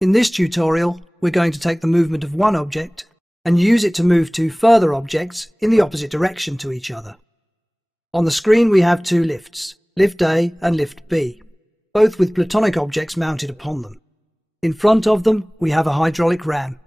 In this tutorial, we're going to take the movement of one object and use it to move two further objects in the opposite direction to each other. On the screen we have two lifts, lift A and lift B, both with platonic objects mounted upon them. In front of them we have a hydraulic ram.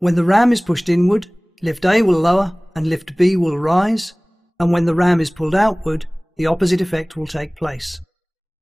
When the ram is pushed inward, lift A will lower and lift B will rise, and when the ram is pulled outward, the opposite effect will take place.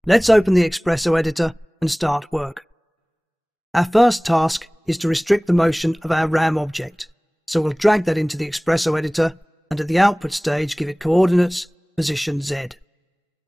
Let's open the Xpresso editor and start work. Our first task is to restrict the motion of our RAM object. So we'll drag that into the Xpresso editor and at the output stage give it coordinates position Z.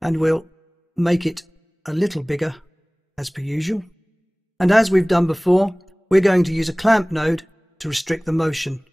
And we'll make it a little bigger as per usual. And as we've done before, we're going to use a clamp node to restrict the motion.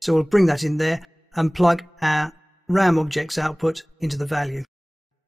So we'll bring that in there and plug our RAM object's output into the value.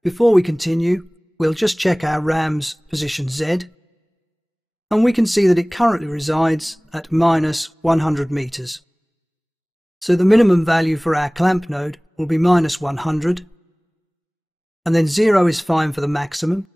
Before we continue, we'll just check our RAM's position Z and we can see that it currently resides at minus 100 meters. So the minimum value for our clamp node will be minus 100, and then 0 is fine for the maximum.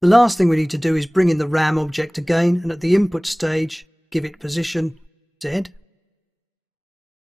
The last thing we need to do is bring in the RAM object again, and at the input stage, give it position Z,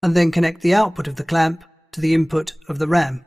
and then connect the output of the clamp to the input of the RAM.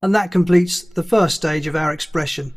And that completes the first stage of our expression.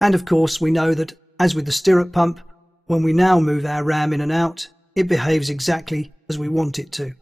And of course, we know that as with the stirrup pump, when we now move our ram in and out, it behaves exactly as we want it to.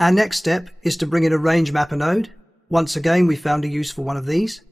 Our next step is to bring in a range mapper node. Once again, we found a use for one of these.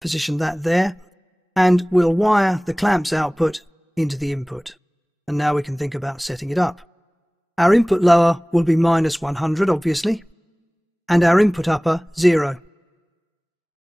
Position that there, and we'll wire the clamp's output into the input. And now we can think about setting it up. Our input lower will be minus 100, obviously, and our input upper, 0.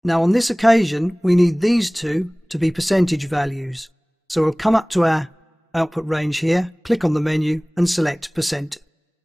Now on this occasion, we need these two to be percentage values. So we'll come up to our output range here, click on the menu and select percent.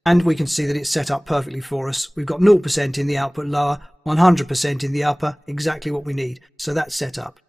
And we can see that it's set up perfectly for us. We've got 0% in the output lower, 100% in the upper, exactly what we need. So that's set up.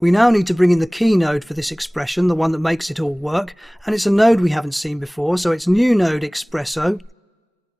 We now need to bring in the key node for this expression, the one that makes it all work, and it's a node we haven't seen before, so it's new node Xpresso,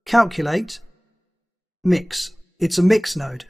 calculate, mix. It's a mix node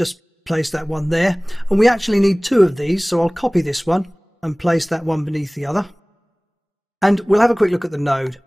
just place that one there. And we actually need two of these, so I'll copy this one and place that one beneath the other. And we'll have a quick look at the node.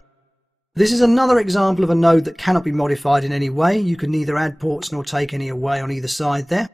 This is another example of a node that cannot be modified in any way. You can neither add ports nor take any away on either side there.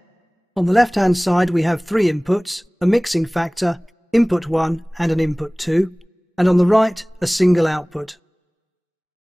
On the left hand side we have three inputs, a mixing factor, input 1 and an input 2, and on the right a single output.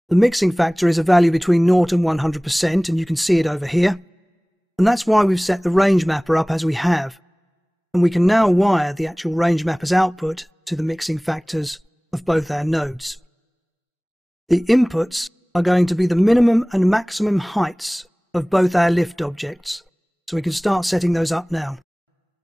The mixing factor is a value between 0 and 100% and you can see it over here. And that's why we've set the range mapper up as we have. And we can now wire the actual range mapper's output to the mixing factors of both our nodes. The inputs are going to be the minimum and maximum heights of both our lift objects. So we can start setting those up now.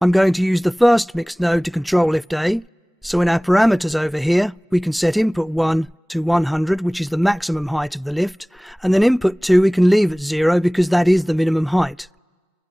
I'm going to use the first mix node to control lift A. So in our parameters over here, we can set input 1 to 100, which is the maximum height of the lift, and then input 2 we can leave at 0 because that is the minimum height.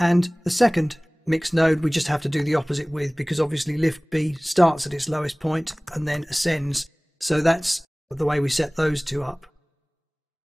And the second mixed node we just have to do the opposite with because obviously lift B starts at its lowest point and then ascends. So that's the way we set those two up.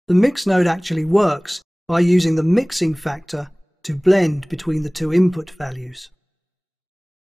The mix node actually works by using the mixing factor to blend between the two input values.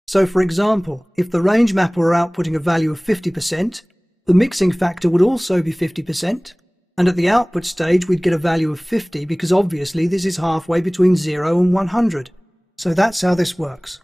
So for example, if the range mapper were outputting a value of 50%, the mixing factor would also be 50%, and at the output stage, we'd get a value of 50 because obviously this is halfway between 0 and 100. So that's how this works.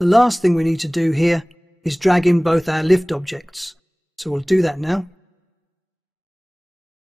The last thing we need to do here is drag in both our lift objects. So we'll do that now.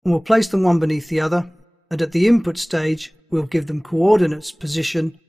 And we'll place them one beneath the other. And at the input stage, we'll give them coordinates position,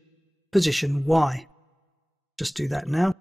position Y. Just do that now.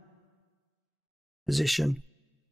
Position,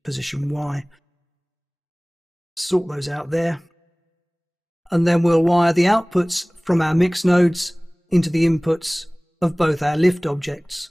position Y sort those out there. And then we'll wire the outputs from our mix nodes into the inputs of both our lift objects.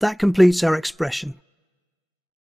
That completes our expression.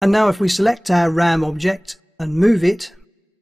And now if we select our RAM object and move it,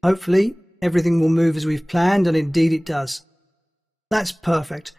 hopefully everything will move as we've planned and indeed it does. That's perfect.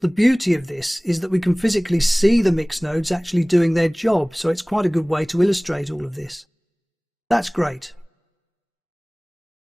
The beauty of this is that we can physically see the mix nodes actually doing their job, so it's quite a good way to illustrate all of this. That's great.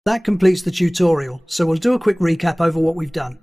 That completes the tutorial, so we'll do a quick recap over what we've done.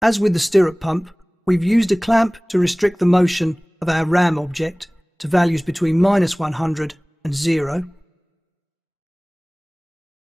As with the stirrup pump, we've used a clamp to restrict the motion of our RAM object to values between minus 100 and 0.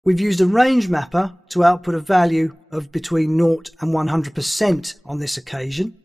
We've used a range mapper to output a value of between 0 and 100% on this occasion.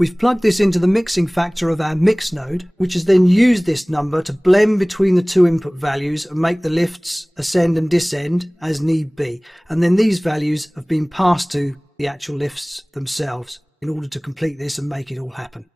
We've plugged this into the mixing factor of our mix node, which has then used this number to blend between the two input values and make the lifts ascend and descend as need be. And then these values have been passed to the actual lifts themselves in order to complete this and make it all happen.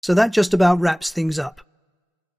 So that just about wraps things up.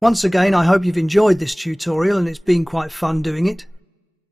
Once again, I hope you've enjoyed this tutorial and it's been quite fun doing it.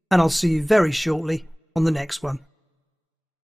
And I'll see you very shortly on the next one.